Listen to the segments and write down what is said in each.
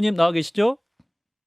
님 나와 계시죠?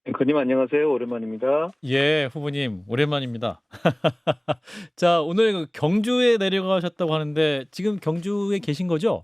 앵커님 안녕하세요. 오랜만입니다. 예, 후보님 오랜만입니다. 자, 오늘 그 경주에 내려가셨다고 하는데 지금 경주에 계신 거죠?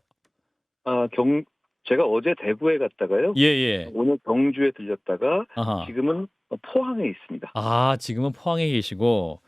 아, 경 제가 어제 대구에 갔다가요. 예, 예. 오늘 경주에 들렸다가 아하. 지금은 포항에 있습니다. 아, 지금은 포항에 계시고.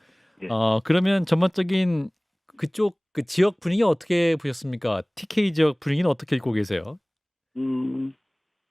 예. 어, 그러면 전반적인 그쪽 그 지역 분위기 어떻게 보셨습니까? TK 지역 분위기는 어떻게 읽고 계세요? 음,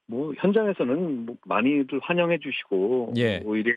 뭐 현장에서는 뭐 많이들 환영해 주시고 예. 오히려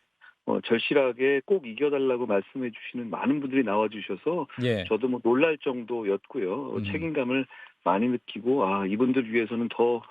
어, 절실하게 꼭 이겨달라고 말씀해 주시는 많은 분들이 나와 주셔서 예. 저도 뭐 놀랄 정도였고요. 음. 책임감을 많이 느끼고 아 이분들 위해서는 더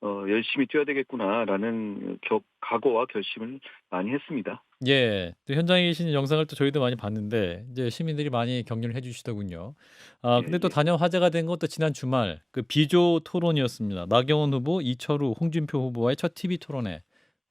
어, 열심히 뛰어야 되겠구나라는 겨, 각오와 결심을 많이 했습니다. 예. 또 현장에 계신 영상을 또 저희도 많이 봤는데 이제 시민들이 많이 격려를 해 주시더군요. 아, 예, 근데 또 예. 단연 화제가 된 것도 지난 주말 그 비조 토론이었습니다. 나경원 후보, 이철우, 홍준표 후보와의 첫 TV 토론회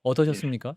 어떠셨습니까?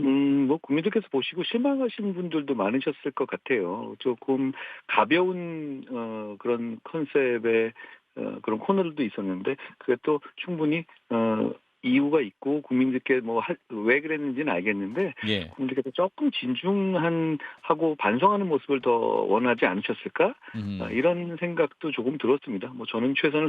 음, 뭐 국민들께서 보시고 실망하신 분들도 많으셨을 것 같아요. 조금 가벼운 어, 그런 컨셉의 어, 그런 코너들도 있었는데 그게 또 충분히 어, 이유가 있고 국민들께 뭐 왜 그랬는지는 알겠는데 예. 국민들께서 조금 진중한 하고 반성하는 모습을 더 원하지 않으셨을까 음. 아, 이런 생각도 조금 들었습니다. 뭐 저는 최선을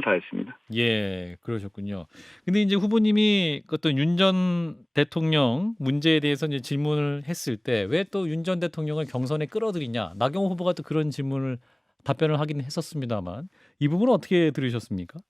다했습니다. 예, 그러셨군요. 근데 이제 후보님이 그 어떤 윤 전 대통령 문제에 대해서 이제 질문을 했을 때 왜 또 윤 전 대통령을 경선에 끌어들이냐? 나경원 후보가 또 그런 질문을 답변을 하긴 했었습니다만 이 부분은 어떻게 들으셨습니까?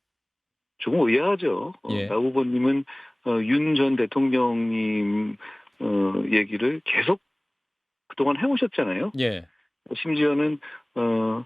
조금 의아하죠. 어, 예. 나 후보님은 어, 윤 전 대통령님 어, 얘기를 계속 그동안 해오셨잖아요. 예. 심지어는 어,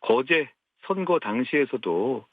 거제 선거 당시에서도 어,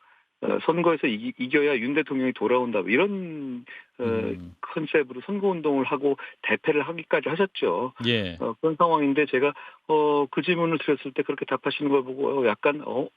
선거에서 이기, 이겨야 윤 대통령이 돌아온다 뭐 이런 어, 음. 컨셉으로 선거 운동을 하고 대패를 하기까지 하셨죠. 예. 어, 그런 상황인데 제가 어, 그 질문을 드렸을 때 그렇게 답하시는 걸 보고 어, 약간 어,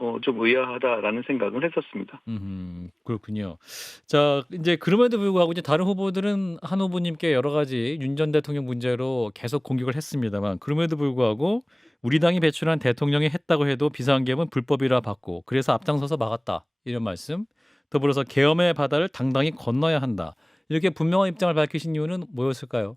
어, 좀 의아하다라는 생각을 했었습니다. 음, 그렇군요. 자, 이제 그럼에도 불구하고 이제 다른 후보들은 한 후보님께 여러 가지 윤 전 대통령 문제로 계속 공격을 했습니다만 그럼에도 불구하고 우리 당이 배출한 대통령이 했다고 해도 비상계엄은 불법이라 봤고 그래서 앞장서서 막았다. 이런 말씀. 더불어서 계엄의 바다를 당당히 건너야 한다. 이렇게 분명한 입장을 밝히신 이유는 뭐였을까요?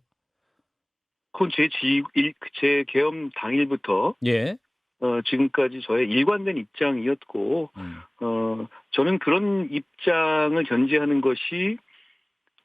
그건 제 지, 일, 제 계엄 당일부터 예. 어, 지금까지 저의 일관된 입장이었고 음. 어, 저는 그런 입장을 견지하는 것이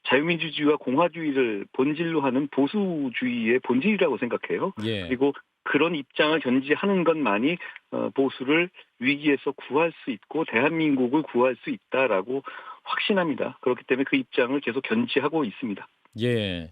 자유민주주의와 공화주의를 본질로 하는 보수주의의 본질이라고 생각해요. 예. 그리고 그런 입장을 견지하는 것만이 어, 보수를 위기에서 구할 수 있고 대한민국을 구할 수 있다라고 확신합니다. 그렇기 때문에 그 입장을 계속 견지하고 있습니다. 예.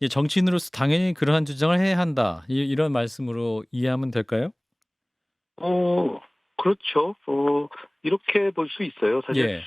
예, 정치인으로서 당연히 그러한 주장을 해야 한다. 이, 이런 말씀으로 이해하면 될까요? 어, 그렇죠. 어, 이렇게 볼 수 있어요. 사실 예.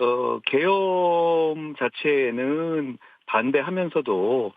어, 계엄 자체는 반대하면서도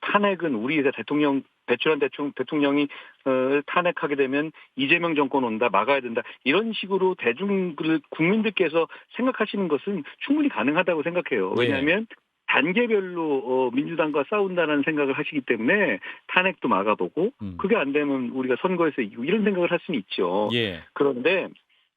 탄핵은 우리 대통령 배출한 대통령, 대통령이 어, 탄핵하게 되면 이재명 정권 온다 막아야 된다 이런 식으로 대중 국민들께서 생각하시는 것은 충분히 가능하다고 생각해요. 예. 왜냐하면 단계별로 어, 민주당과 싸운다는 생각을 하시기 때문에 탄핵도 막아보고 음. 그게 안 되면 우리가 선거에서 이기고 이런 생각을 할 수는 있죠. 예. 그런데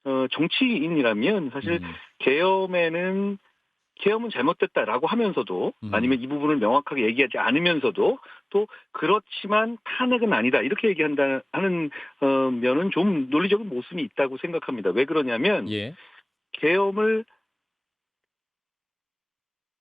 어, 정치인이라면 사실 음. 계엄에는 계엄은 잘못됐다라고 하면서도 음. 아니면 이 부분을 명확하게 얘기하지 않으면서도 또 그렇지만 탄핵은 아니다 이렇게 얘기한다 하는 어, 면은 좀 논리적인 모순이 있다고 생각합니다. 왜 그러냐면 예. 계엄을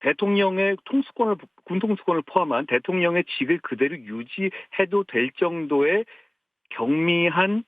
대통령의 통수권을 군 통수권을 포함한 대통령의 직을 그대로 유지해도 될 정도의 경미한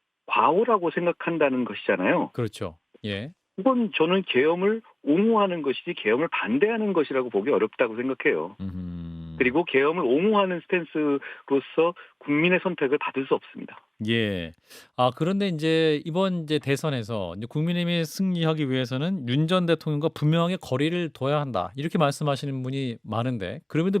과오라고 생각한다는 것이잖아요. 그렇죠. 예. 이건 저는 계엄을 옹호하는 것이지 계엄을 반대하는 것이라고 보기 어렵다고 생각해요. 음. 그리고 계엄을 옹호하는 스탠스로서 국민의 선택을 받을 수 없습니다. 예. 아 그런데 이제 이번 이제 대선에서 이제 국민의힘이 승리하기 위해서는 윤 전 대통령과 분명하게 거리를 둬야 한다. 이렇게 말씀하시는 분이 많은데 그럼에도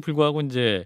불구하고 이제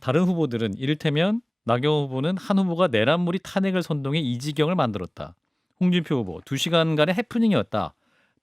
다른 후보들은 이를테면 나경원 후보는 한 후보가 내란물이 탄핵을 선동해 이지경을 만들었다. 홍준표 후보 두 시간간의 해프닝이었다.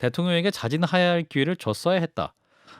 대통령에게 자진하야 할 기회를 줬어야 했다.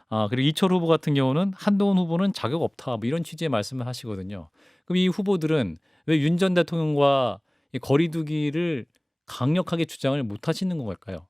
아 그리고 이철 후보 같은 경우는 한동훈 후보는 자격 없다. 뭐 이런 취지의 말씀을 하시거든요. 그럼 이 후보들은 왜 윤 전 대통령과 이 거리두기를 강력하게 주장을 못 하시는 걸까요?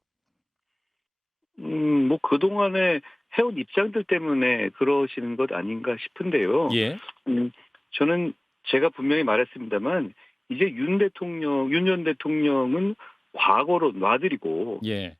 음, 뭐 그동안에 해온 입장들 때문에 그러시는 것 아닌가 싶은데요. 예. 음, 저는 제가 분명히 말했습니다만 이제 윤 대통령, 윤 전 대통령은 과거로 놔드리고 예.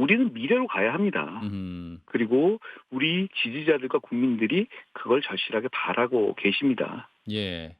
우리는 미래로 가야 합니다. 음. 그리고 우리 지지자들과 국민들이 그걸 절실하게 바라고 계십니다. 예.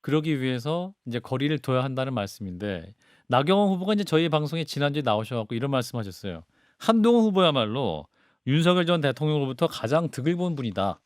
그러기 위해서 이제 거리를 둬야 한다는 말씀인데 나경원 후보가 이제 저희 방송에 지난주에 나오셔 갖고 이런 말씀하셨어요. 한동훈 후보야말로 윤석열 전 대통령으로부터 가장 득을 본 분이다.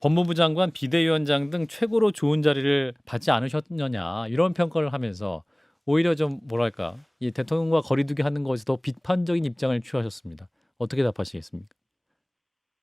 법무부 장관 비대위원장 등 최고로 좋은 자리를 받지 않으셨느냐 이런 평가를 하면서 오히려 좀 뭐랄까 이 대통령과 거리두기 하는 것에 더 비판적인 입장을 취하셨습니다. 어떻게 답하시겠습니까?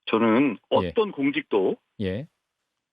저는 예. 어떤 공직도 예.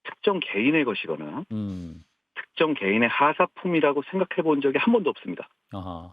특정 개인의 것이거나 음. 특정 개인의 하사품이라고 생각해 본 적이 한 번도 없습니다. 아하.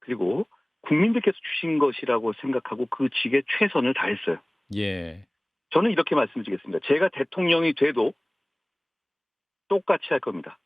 그리고 국민들께서 주신 것이라고 생각하고 그 직에 최선을 다했어요. 예. 저는 이렇게 말씀드리겠습니다. 제가 대통령이 돼도 똑같이 할 겁니다.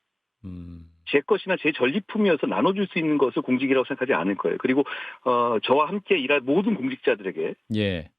음. 제 것이나 제 전리품이어서 나눠줄 수 있는 것을 공직이라고 생각하지 않을 거예요. 그리고 어, 저와 함께 일할 모든 공직자들에게 예.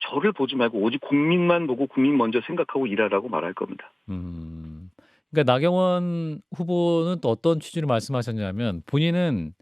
저를 보지 말고 오직 국민만 보고 국민 먼저 생각하고 일하라고 말할 겁니다. 음. 그러니까 나경원 후보는 또 어떤 취지로 말씀하셨냐면 본인은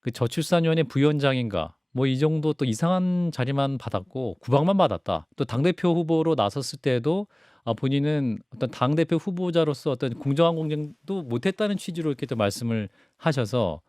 그 저출산위원회 부위원장인가 뭐 이 정도 또 이상한 자리만 받았고 구박만 받았다. 또 당 대표 후보로 나섰을 때도 아, 본인은 어떤 당 대표 후보자로서 어떤 공정한 공정도 못했다는 취지로 이렇게 또 말씀을 하셔서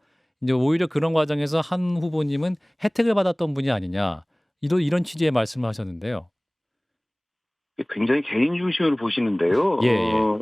이제 오히려 그런 과정에서 한 후보님은 혜택을 받았던 분이 아니냐. 이도 이런 취지의 말씀을 하셨는데요. 굉장히 개인 중심으로 보시는데요. 예, 예. 어,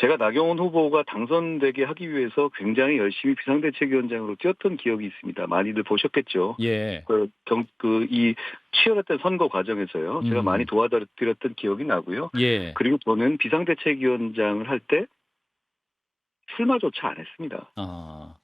제가 나경원 후보가 당선되게 하기 위해서 굉장히 열심히 비상대책위원장으로 뛰었던 기억이 있습니다. 많이들 보셨겠죠. 예. 그, 경, 그, 이 치열했던 선거 과정에서요. 제가 음. 많이 도와드렸던 기억이 나고요. 예. 그리고 저는 비상대책위원장을 할 때 출마조차 안 했습니다. 아.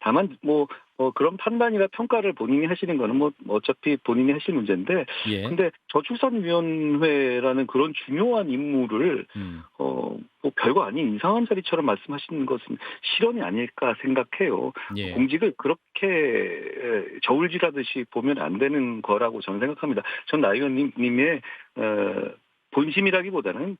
다만 뭐, 뭐 그런 판단이나 평가를 본인이 하시는 거는 뭐 어차피 본인이 하실 문제인데 예. 근데 저출산위원회라는 그런 중요한 임무를 음. 어, 뭐 별거 아닌 이상한 자리처럼 말씀하시는 것은 실언이 아닐까 생각해요. 예. 공직을 그렇게 에, 저울질하듯이 보면 안 되는 거라고 저는 생각합니다. 전 나 의원님의 어, 본심이라기보다는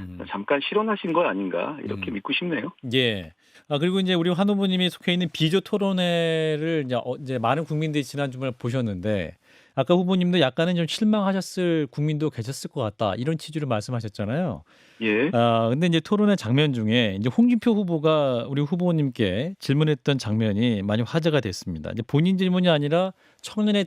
음. 잠깐 실언하신 거 아닌가 이렇게 음. 믿고 싶네요. 예. 아 그리고 이제 우리 환 후보님이 속해 있는 비조 토론회를 이제, 어, 이제 많은 국민들이 지난 주말 보셨는데 아까 후보님도 약간은 좀 실망하셨을 국민도 계셨을 것 같다 이런 취지로 말씀하셨잖아요. 예. 아 근데 이제 토론회 장면 중에 이제 홍준표 후보가 우리 후보님께 질문했던 장면이 많이 화제가 됐습니다. 이제 본인 질문이 아니라 청년의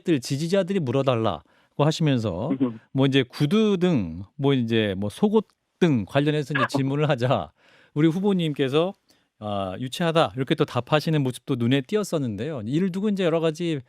뜰 지지자들이 물어달라고 하시면서 뭐 이제 구두 등 뭐 이제 뭐 속옷 등 관련해서 이제 질문을 하자 우리 후보님께서 아, 유치하다 이렇게 또 답하시는 모습도 눈에 띄었었는데요. 이를 두고 이제 여러 가지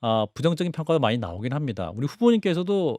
아, 부정적인 평가가 많이 나오긴 합니다. 우리 후보님께서도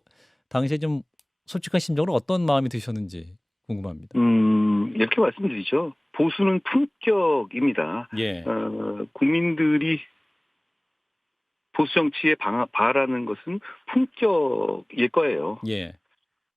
당시에 좀 솔직한 심정으로 어떤 마음이 드셨는지 궁금합니다. 음, 이렇게 말씀드리죠. 보수는 품격입니다. 예, 어, 국민들이 보수 정치에 방- 바라는 것은 품격일 거예요. 예,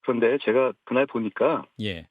그런데 제가 그날 보니까 예.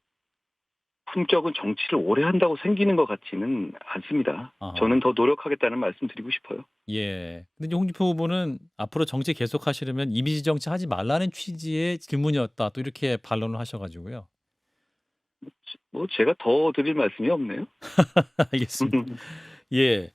품격은 정치를 오래 한다고 생기는 것 같지는 않습니다. 아하. 저는 더 노력하겠다는 말씀 드리고 싶어요. 예. 근데 이제 홍준표 후보는 앞으로 정치 계속하시려면 이미지 정치 하지 말라는 취지의 질문이었다. 또 이렇게 반론을 하셔가지고요. 뭐 제가 더 드릴 말씀이 없네요. 알겠습니다. 예.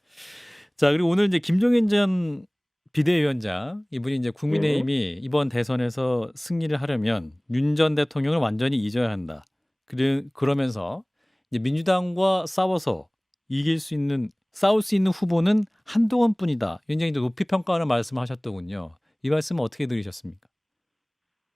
자, 그리고 오늘 이제 김종인 전 비대위원장 이분이 이제 국민의힘이 이번 대선에서 승리를 하려면 윤 전 대통령을 완전히 잊어야 한다. 그러, 그러면서 이제 민주당과 싸워서 이길 수 있는 싸울 수 있는 후보는 한동훈뿐이다. 굉장히 이제 높이 평가하는 말씀하셨더군요. 이 말씀은 어떻게 들으셨습니까?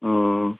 어,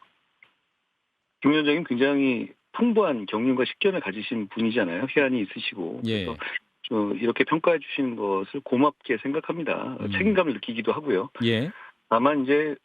김 위원장님 굉장히 풍부한 경륜과 식견을 가지신 분이잖아요. 희안이 있으시고. 예. 그래서 저 이렇게 평가해 주시는 것을 고맙게 생각합니다. 음. 책임감을 느끼기도 하고요. 예. 다만 이제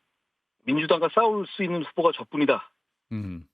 민주당과 싸울 수 있는 후보가 저뿐이다. 음.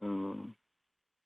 어,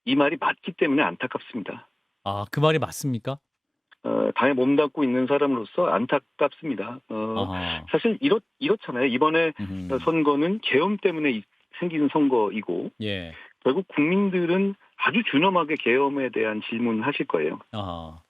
이 말이 맞기 때문에 안타깝습니다. 아, 그 말이 맞습니까? 어, 당에 몸담고 있는 사람으로서 안타깝습니다. 어, 아하. 사실 이렇, 이렇잖아요. 이번에 음. 선거는 계엄 때문에 이- 생기는 선거이고 예. 결국 국민들은 아주 준엄하게 계엄에 대한 질문을 하실 거예요. 아.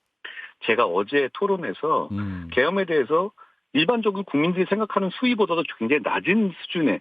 제가 어제 토론에서 음. 계엄에 대해서 일반적으로 국민들이 생각하는 수위보다도 굉장히 낮은 수준의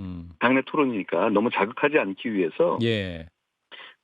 음. 당내 토론이니까 너무 자극하지 않기 위해서 예.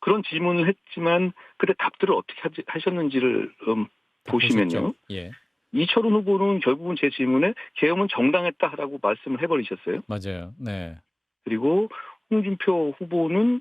그런 질문을 했지만 그때 답들을 어떻게 하지- 하셨는지를 음, 보시면요. 예. 이철훈 후보는 결국은 제 질문에 계엄은 정당했다라고 말씀을 해버리셨어요. 맞아요. 네. 그리고 홍준표 후보는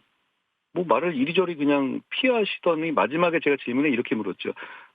뭐 말을 이리저리 그냥 피하시더니 마지막에 제가 질문에 이렇게 물었죠.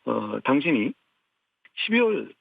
어, 당신이 12월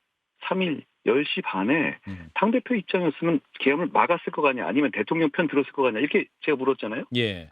3일 10시 반에 음. 당대표 입장이었으면 계엄을 막았을 거 아니야? 아니면 대통령 편 들었을 거 아니야? 이렇게 제가 물었잖아요. 예.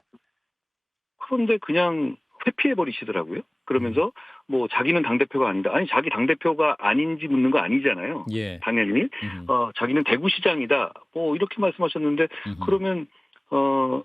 그런데 그냥 회피해 버리시더라고요. 그러면서 뭐 자기는 당 대표가 아니다. 아니 자기 당 대표가 아닌지 묻는 거 아니잖아요. 예. 당연히 음. 어 자기는 대구시장이다. 뭐 이렇게 말씀하셨는데 음. 그러면 어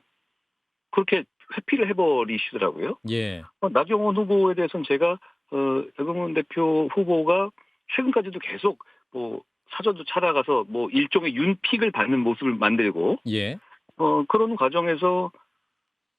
그렇게 회피를 해버리시더라고요. 예. 어, 나경원 후보에 대해서는 제가 어 나경원 대표 후보가 최근까지도 계속 뭐 사전도 찾아가서 뭐 일종의 윤픽을 받는 모습을 만들고 예. 어 그런 과정에서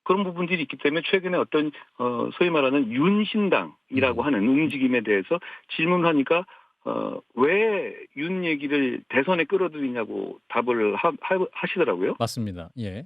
그런 부분들이 있기 때문에 최근에 어떤 어 소위 말하는 윤신당이라고 음. 하는 움직임에 대해서 질문하니까 어 왜 윤 얘기를 대선에 끌어들이냐고 답을 하, 하- 하시더라고요. 맞습니다. 예.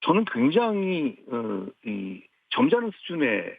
저는 굉장히 어, 이 점잖은 수준의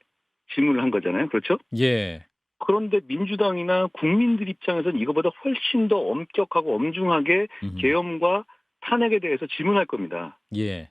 질문을 한 거잖아요. 그렇죠? 예. 그런데 민주당이나 국민들 입장에서는 이거보다 훨씬 더 엄격하고 엄중하게 음. 계엄과 탄핵에 대해서 질문할 겁니다. 예.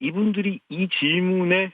이분들이 이 질문에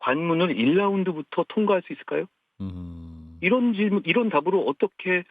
관문을 1라운드부터 통과할 수 있을까요? 음. 이런 질문, 이런 답으로 어떻게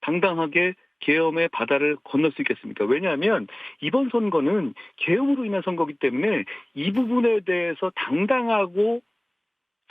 당당하게 계엄의 바다를 건널 수 있겠습니까? 왜냐하면 이번 선거는 계엄으로 인한 선거기 때문에 이 부분에 대해서 당당하고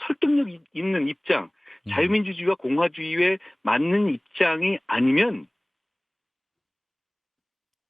설득력 이- 있는 입장, 음. 자유민주주의와 공화주의에 맞는 입장이 아니면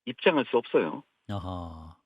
입장할 수 없어요. 아하.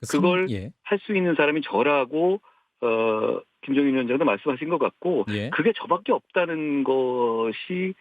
그 그걸 선- 예. 할수 있는 사람이 저라고 어, 김정인 위원장도 말씀하신 것 같고 예. 그게 저밖에 없다는 것이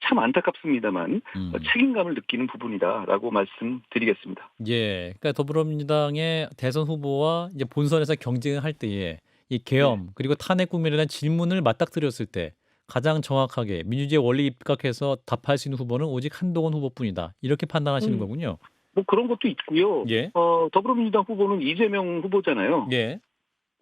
참 안타깝습니다만 음. 어, 책임감을 느끼는 부분이다라고 말씀드리겠습니다. 예. 그러니까 더불어민주당의 대선 후보와 이제 본선에서 경쟁을 할 때에 이 계엄 그리고 탄핵 국면에 대한 질문을 맞닥뜨렸을 때 가장 정확하게 민주주의 원리 입각해서 답할 수 있는 후보는 오직 한동훈 후보뿐이다. 이렇게 판단하시는 음. 거군요. 뭐 그런 것도 있고요. 예. 어, 더불어민주당 후보는 이재명 후보잖아요. 예.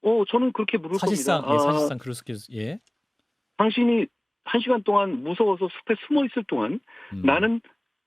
어, 저는 그렇게 물을 사실상 겁니다. 예, 아, 사실상 그럴 수 있겠 예. 당신이 한 시간 동안 무서워서 숲에 숨어 있을 동안 음. 나는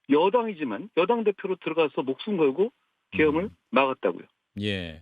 여당이지만 여당 대표로 들어가서 목숨 걸고 계엄을 음. 막았다고요. 예.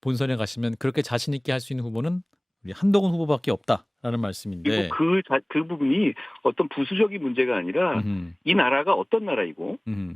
본선에 가시면 그렇게 자신 있게 할 수 있는 후보는 우리 한동훈 후보밖에 없다라는 말씀인데. 그리고 그, 자- 그 부분이 어떤 부수적인 문제가 아니라 음흠, 이 나라가 어떤 나라이고 음흠.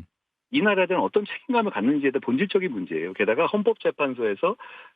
이 나라에 대한 어떤 책임감을 갖는지에 대한 본질적인 문제예요. 게다가 헌법재판소에서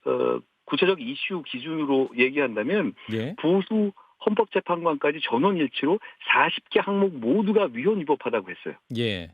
어, 구체적 이슈 기준으로 얘기한다면 예. 보수 헌법재판관까지 전원 일치로 40개 항목 모두가 위헌 위법하다고 했어요. 예.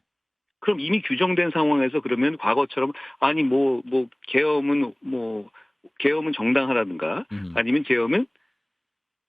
그럼 이미 규정된 상황에서 그러면 과거처럼 아니 뭐뭐 계엄은 뭐 계엄은 정당하라든가 음. 아니면 계엄은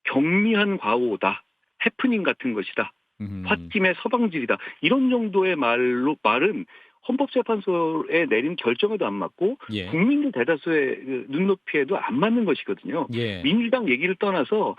경미한 과오다. 해프닝 같은 것이다. 음. 홧김의 서방질이다. 이런 정도의 말로 말은 헌법재판소에 내린 결정에도 안 맞고 예. 국민들 대다수의 그 눈높이에도 안 맞는 것이거든요. 예. 민주당 얘기를 떠나서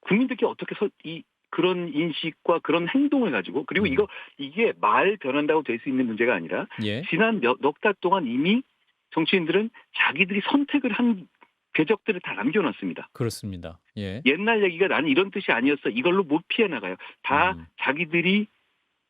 국민들께 어떻게 서, 이 그런 인식과 그런 행동을 가지고 그리고 음. 이거 이게 말 변한다고 될 수 있는 문제가 아니라 예. 지난 넉 달 동안 이미 정치인들은 자기들이 선택을 한 궤적들을 다 남겨놨습니다. 그렇습니다. 예. 옛날 얘기가 나는 이런 뜻이 아니었어. 이걸로 못 피해 나가요. 다 음. 자기들이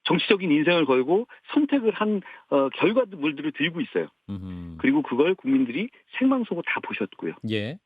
정치적인 인생을 걸고 선택을 한 어, 결과물들을 들고 있어요. 음흠. 그리고 그걸 국민들이 생방송으로 다 보셨고요. 예.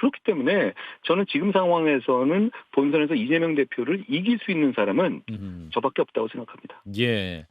그렇기 때문에 저는 지금 상황에서는 본선에서 이재명 대표를 이길 수 있는 사람은 음흠. 저밖에 없다고 생각합니다. 예.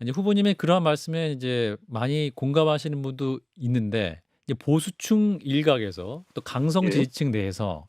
이제 후보님의 그러한 말씀에 이제 많이 공감하시는 분도 있는데 이제 보수층 일각에서 또 강성 예. 지지층 내에서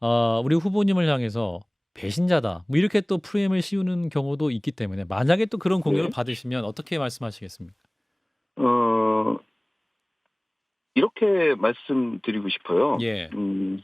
어, 우리 후보님을 향해서 배신자다 뭐 이렇게 또 프레임을 씌우는 경우도 있기 때문에 만약에 또 그런 공격을 네. 받으시면 어떻게 말씀하시겠습니까? 어, 이렇게 말씀드리고 싶어요. 예. 음,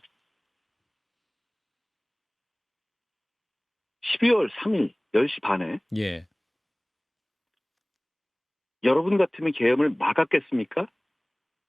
12월 3일 10시 반에 예. 여러분 같으면 계엄을 막았겠습니까?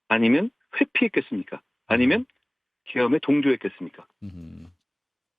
아니면 회피했겠습니까? 아니면 계엄에 동조했겠습니까? 음.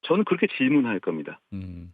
저는 그렇게 질문할 겁니다. 음.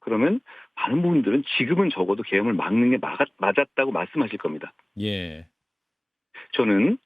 그러면 많은 분들은 지금은 적어도 계엄을 막는 게 맞, 맞았다고 말씀하실 겁니다. 예. 저는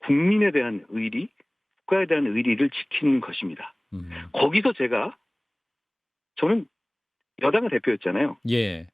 국민에 대한 의리, 국가에 대한 의리를 지키는 것입니다. 음. 거기서 제가 저는 여당의 대표였잖아요. 예.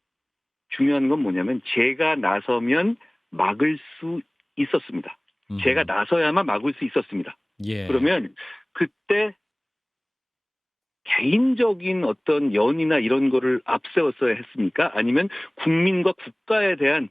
중요한 건 뭐냐면 제가 나서면 막을 수 있었습니다. 음. 제가 나서야만 막을 수 있었습니다. 예. 그러면 그때 개인적인 어떤 연이나 이런 거를 앞세웠어야 했습니까? 아니면 국민과 국가에 대한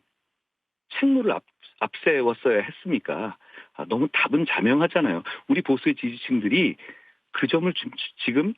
책무를 앞, 앞세웠어야 했습니까? 아, 너무 답은 자명하잖아요. 우리 보수의 지지층들이 그 점을 지- 지금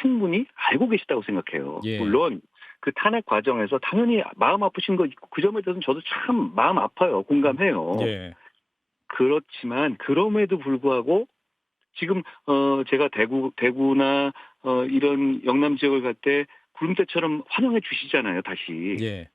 충분히 알고 계시다고 생각해요. 예. 물론 그 탄핵 과정에서 당연히 마음 아프신 거 있고 그 점에 대해서는 저도 참 마음 아파요. 공감해요. 예. 그렇지만 그럼에도 불구하고 지금 어 제가 대구 대구나 어 이런 영남 지역을 갈 때 구름대처럼 환영해 주시잖아요 다시 예.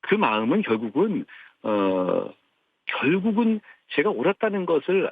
그 마음은 결국은 어 결국은 제가 옳았다는 것을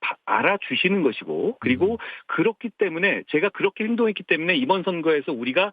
바- 알아주시는 것이고 그리고 음. 그렇기 때문에 제가 그렇게 행동했기 때문에 이번 선거에서 우리가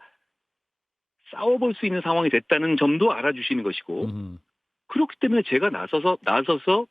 싸워볼 수 있는 상황이 됐다는 점도 알아주시는 것이고 음. 그렇기 때문에 제가 나서서 나서서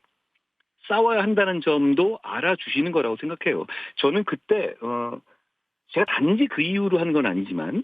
싸워야 한다는 점도 알아주시는 거라고 생각해요. 저는 그때 어 제가 단지 그 이유로 한 건 아니지만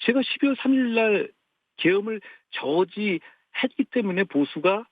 제가 12월 3일 날 계엄을 저지했기 때문에 보수가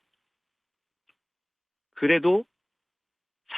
그래도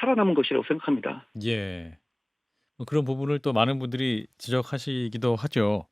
살아남은 것이라고 생각합니다. 예. 뭐 그런 부분을 또 많은 분들이 지적하시기도 하죠.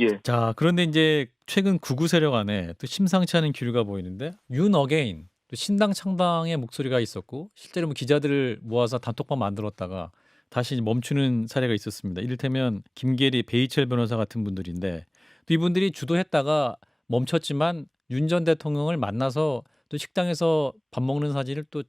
예. 자, 그런데 이제 최근 구구 세력 안에 또 심상치 않은 기류가 보이는데 윤 어게인 또 신당 창당의 목소리가 있었고 실제로 뭐 기자들을 모아서 단톡방 만들었다가 다시 멈추는 사례가 있었습니다. 이를테면 김계리, 베이첼 변호사 같은 분들인데 또 이분들이 주도했다가 멈췄지만 윤 전 대통령을 만나서 또 식당에서 밥 먹는 사진을 또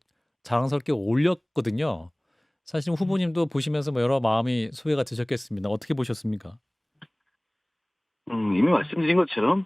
자랑스럽게 올렸거든요. 사실 후보님도 보시면서 뭐 여러 마음이 소외가 되셨겠습니다. 어떻게 보셨습니까? 음, 이미 말씀드린 것처럼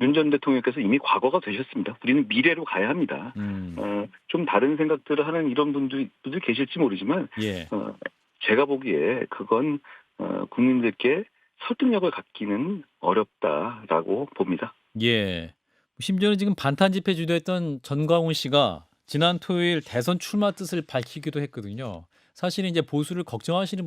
윤 전 대통령께서 이미 과거가 되셨습니다. 우리는 미래로 가야 합니다. 음, 어, 좀 다른 생각들을 하는 이런 분들, 분들 계실지 모르지만 예, 어, 제가 보기에 그건 어, 국민들께 설득력을 갖기는 어렵다라고 봅니다. 예. 심지어는 지금 반탄 집회 주도했던 전광훈 씨가 지난 토요일 대선 출마 뜻을 밝히기도 했거든요. 사실은 이제 보수를 걱정하시는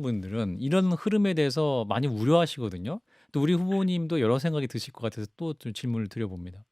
분들은 이런 흐름에 대해서 많이 우려하시거든요. 또 우리 후보님도 여러 생각이 드실 것 같아서 또 좀 질문을 드려봅니다.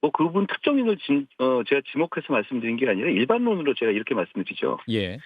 뭐 그분 특정인을 지, 어, 제가 지목해서 말씀드린 게 아니라 일반론으로 제가 이렇게 말씀드리죠. 예.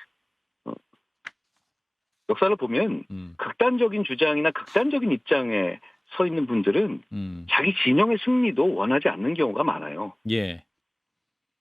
역사를 보면 음, 극단적인 주장이나 극단적인 입장에 서 있는 분들은 음, 자기 진영의 승리도 원하지 않는 경우가 많아요. 예.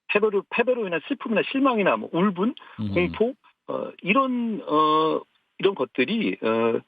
패배로 패배로 인한 슬픔이나 실망이나 뭐 울분, 음, 공포 어, 이런 어, 이런 것들이 어,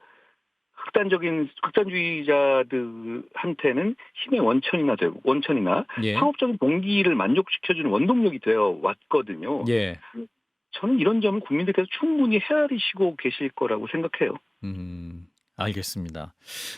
극단적인 극단주의자들한테는 힘의 원천이나 되고 원천이나 예. 상업적인 동기를 만족시켜주는 원동력이 되어 왔거든요. 예. 저는 이런 점을 국민들께서 충분히 헤아리시고 계실 거라고 생각해요. 음, 알겠습니다.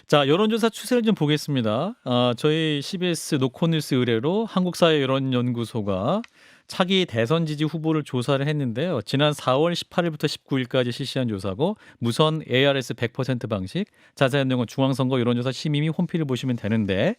자, 여론조사 추세를 좀 보겠습니다. 아, 저희 CBS 노코뉴스 의뢰로 한국사회 여론연구소가 차기 대선 지지 후보를 조사를 했는데요. 지난 4월 18일부터 19일까지 실시한 조사고 무선 ARS 100% 방식. 자세한 내용은 중앙선거 여론조사 심의위 홈페이지를 보시면 되는데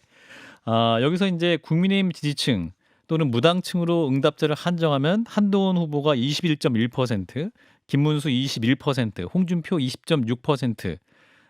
아, 여기서 이제 국민의힘 지지층 또는 무당층으로 응답자를 한정하면 한동훈 후보가 21.1%, 김문수 21%, 홍준표 20.6%.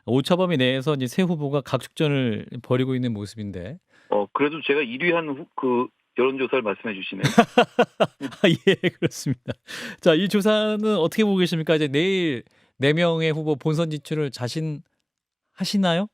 오차범위 내에서 이제 세 후보가 각축전을 벌이고 있는 모습인데. 어 그래도 제가 1위한 그 여론조사를 말씀해 주시네요. 아, 예, 그렇습니다. 자, 이 조사는 어떻게 보고 계십니까? 이제 내일 네 명의 후보 본선 진출을 자신 하시나요?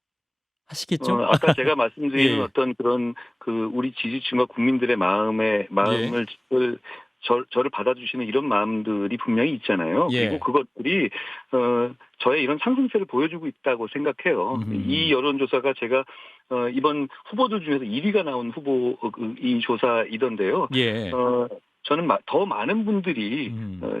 하시겠죠? 어, 아까 제가 말씀드린 예. 어떤 그런 그 우리 지지층과 국민들의 마음에 마음을 을 저, 저를 받아주시는 이런 마음들이 분명히 있잖아요. 예. 그리고 그것들이 어, 저의 이런 상승세를 보여주고 있다고 생각해요. 음흠. 이 여론조사가 제가 어, 이번 후보들 중에서 1위가 나온 후보 어, 그, 이 조사이던데요. 예. 어, 저는 마- 더 많은 분들이 음. 어,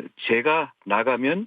제가 나가면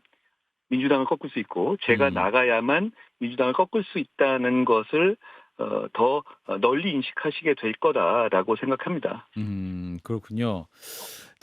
민주당을 꺾을 수 있고 제가 음. 나가야만 민주당을 꺾을 수 있다는 것을 어, 더 널리 인식하시게 될 거다라고 생각합니다. 음, 그렇군요.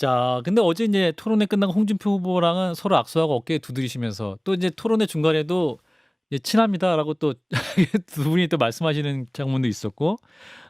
자, 근데 어제 이제 토론회 끝나고 홍준표 후보랑은 서로 악수하고 어깨에 두드리시면서 또 이제 토론회 중간에도 예 친합니다라고 또 두 분이 또 말씀하시는 장면도 있었고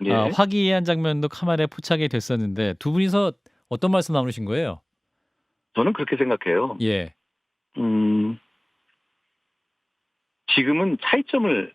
예. 아 화기애애한 장면도 카메라에 포착이 됐었는데 두 분이서 어떤 말씀 나누신 거예요? 저는 그렇게 생각해요. 예. 음. 지금은 차이점을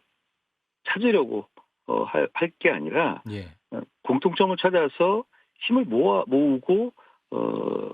찾으려고 어할할게 아니라 예. 어 공통점을 찾아서 힘을 모아 모으고 어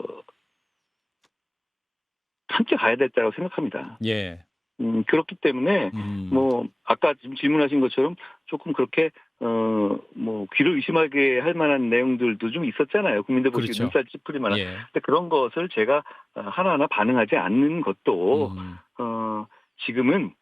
함께 가야 됐다고 생각합니다. 예. 음 그렇기 때문에 음. 뭐 아까 지금 질문하신 것처럼 조금 그렇게 어 뭐 귀를 의심하게 할 만한 내용들도 좀 있었잖아요. 국민들 보시기 그렇죠. 눈살 찌푸릴 만한. 예. 근데 그런 것을 제가 어 하나하나 반응하지 않는 것도 음. 어 지금은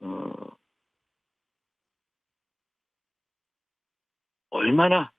어 얼마나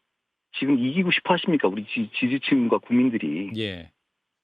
지금 이기고 싶어 하십니까? 우리 지 지지층과 국민들이. 예.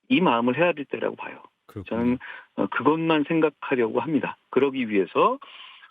이 마음을 해야 될 때라고 봐요. 그렇군요. 저는 어 그것만 생각하려고 합니다. 그러기 위해서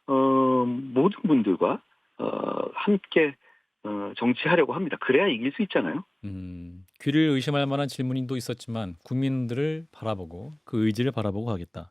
어 모든 분들과 어 함께 어 정치하려고 합니다. 그래야 이길 수 있잖아요. 음. 귀를 의심할 만한 질문도 있었지만 국민들을 바라보고 그 의지를 바라보고 하겠다.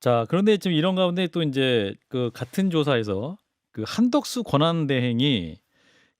자, 그런데 지금 이런 가운데 또 인제 그 같은 조사에서 그 한덕수 권한 대행이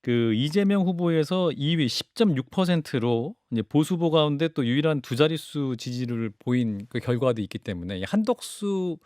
그 이재명 후보에서 2 위 10.6%로 이제 보수 후보 가운데 또 유일한 두 자릿수 지지를 보인 그 결과도 있기 때문에 이 한덕수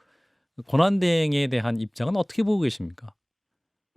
권한 대행에 대한 입장은 어떻게 보고 계십니까?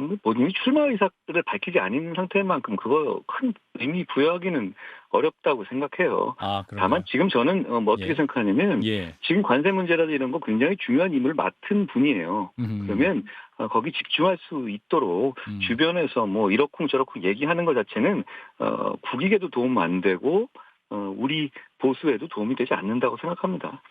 음 본인이 출마 의사를 밝히지 않은 상태인 만큼 그거 큰 의미 부여하기는 어렵다고 생각해요. 아, 다만 그런가요? 지금 저는 어 뭐 어떻게 예. 생각하냐면 예. 지금 관세 문제라든지 이런 거 굉장히 중요한 임무를 맡은 분이에요. 음. 그러면 어 거기 집중할 수 있도록 음. 주변에서 뭐 이러쿵 저러쿵 얘기하는 것 자체는 어 국익에도 도움 안 되고 어 우리 보수에도 도움이 되지 않는다고 생각합니다.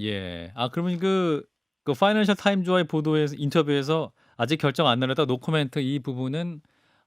예. 아 그러면 그 그 파이낸셜 타임즈와의 보도에서 인터뷰에서 아직 결정 안 내렸다 노코멘트 이 부분은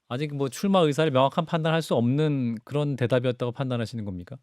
아직 뭐 출마 의사를 명확한 판단할 수 없는 그런 대답이었다고 판단하시는 겁니까?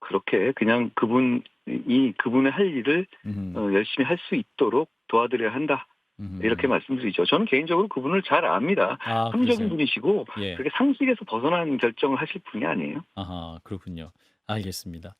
그렇게 그냥 그분이 그분의 할 일을 음. 어 열심히 할 수 있도록 도와드려야 한다. 음. 이렇게 말씀드리죠. 저는 개인적으로 그분을 잘 압니다. 아, 합리적인 그러세요. 분이시고 예. 그렇게 상식에서 벗어난 결정을 하실 분이 아니에요. 아하, 그렇군요. 알겠습니다.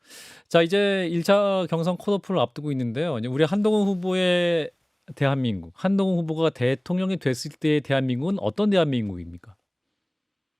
자, 이제 1차 경선 컷오프를 앞두고 있는데요. 우리 한동훈 후보의 대한민국, 한동훈 후보가 대통령이 됐을 때의 대한민국은 어떤 대한민국입니까?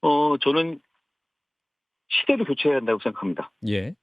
어 저는 시대를 교체해야 한다고 생각합니다. 예.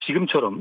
지금처럼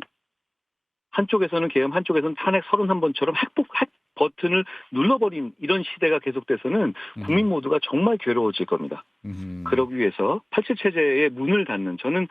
한쪽에서는 계엄, 한쪽에서는 탄핵 31번처럼 핵폭, 핵 버튼을 눌러버린 이런 시대가 계속돼서는 국민 모두가 정말 괴로워질 겁니다. 음. 그러기 위해서 87 체제의 문을 닫는 저는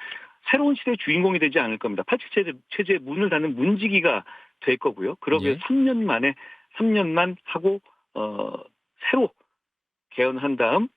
새로운 시대의 주인공이 되지 않을 겁니다. 87 체제, 체제의 문을 닫는 문지기가 될 거고요. 그러기 위해 예. 3년 만에 3년만 하고 어 새로 개헌한 다음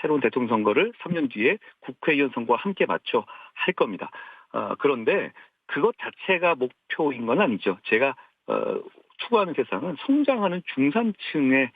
새로운 대통령 선거를 3년 뒤에 국회의원 선거와 함께 맞춰 할 겁니다. 어, 그런데 그것 자체가 목표인 건 아니죠. 제가 어, 추구하는 세상은 성장하는 중산층의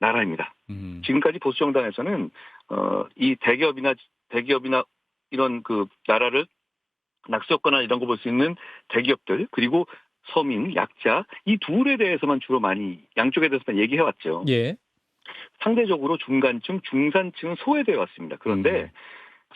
나라입니다. 음. 지금까지 보수 정당에서는 어, 이 대기업이나 대기업이나 이런 그 나라를 낙수였거나 이런 거 볼 수 있는 대기업들 그리고 서민, 약자 이 둘에 대해서만 주로 많이 양쪽에 대해서만 얘기해 왔죠. 예. 상대적으로 중간층, 중산층은 소외되어 왔습니다. 그런데 음.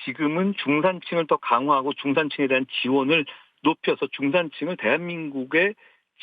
지금은 중산층을 더 강화하고 중산층에 대한 지원을 높여서 중산층을 대한민국의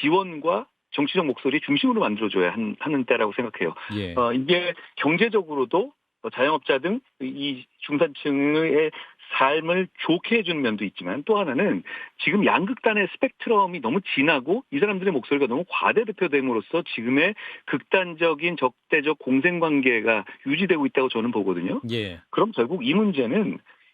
지원과 정치적 목소리 중심으로 만들어줘야 한- 하는 때라고 생각해요. 예. 어, 이게 경제적으로도 어, 자영업자 등 이 중산층의 삶을 좋게 해주는 면도 있지만 또 하나는 지금 양극단의 스펙트럼이 너무 진하고 이 사람들의 목소리가 너무 과대대표됨으로써 지금의 극단적인 적대적 공생관계가 유지되고 있다고 저는 보거든요. 예. 그럼 결국 이 문제는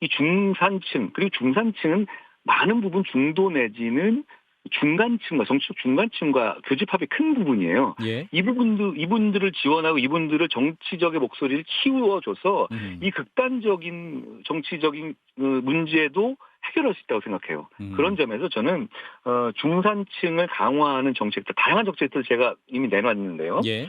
이 중산층 그리고 중산층은 많은 부분 중도 내지는 중간층과 정치적 중간층과 교집합이 큰 부분이에요. 예. 이 부분도 이분들을 지원하고 이분들을 정치적인 목소리를 키워줘서 음. 이 극단적인 정치적인 어, 문제도 해결할 수 있다고 생각해요. 음. 그런 점에서 저는 어, 중산층을 강화하는 정책들 다양한 정책들 제가 이미 내놨는데요. 예.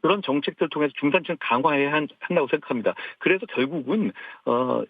그런 정책들을 통해서 중산층 강화해야 한, 한다고 생각합니다. 그래서 결국은 어,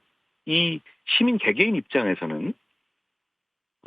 이 시민 개개인 입장에서는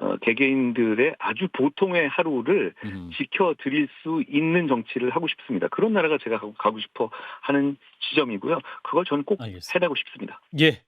어, 개개인들의 아주 보통의 하루를 음. 지켜드릴 수 있는 정치를 하고 싶습니다. 그런 나라가 제가 가고, 싶어 하는 지점이고요. 그걸 저는 꼭 알겠습니다. 해내고 싶습니다. 예.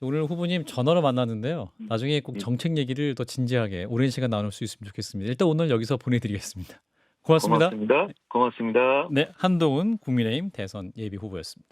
오늘 후보님 전화로 만났는데요. 음. 나중에 꼭 정책 얘기를 더 진지하게 오랜 시간 나눌 수 있으면 좋겠습니다. 일단 오늘 여기서 보내드리겠습니다. 고맙습니다. 고맙습니다. 고맙습니다. 네, 한동훈 국민의힘 대선 예비 후보였습니다.